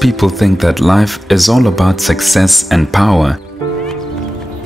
People think that life is all about success and power.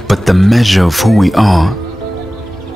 But the measure of who we are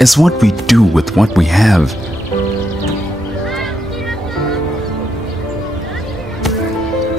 is what we do with what we have.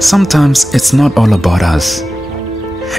Sometimes it's not all about us.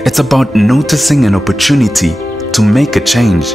It's about noticing an opportunity to make a change.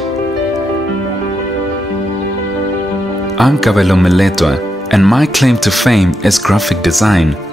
I'm Kabelo Miletwa, and my claim to fame is graphic design.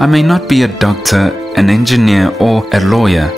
I may not be a doctor, an engineer, or a lawyer,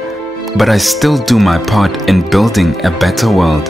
but I still do my part in building a better world.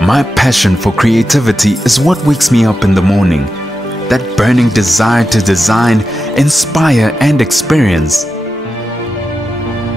My passion for creativity is what wakes me up in the morning. That burning desire to design, inspire, and experience.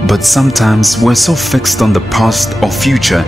But sometimes we're so fixed on the past or future,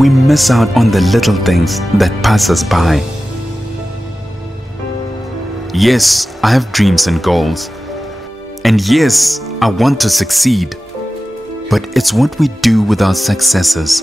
we miss out on the little things that pass us by. Yes, I have dreams and goals. And yes, I want to succeed. But it's what we do with our successes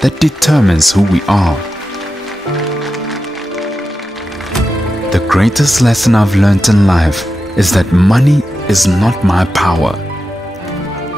that determines who we are. The greatest lesson I've learned in life is that money is not my power.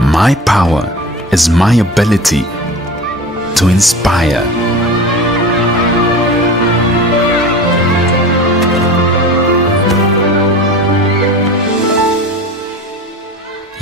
My power is my ability to inspire.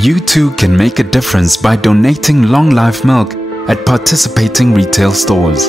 You too can make a difference by donating long life milk at participating retail stores.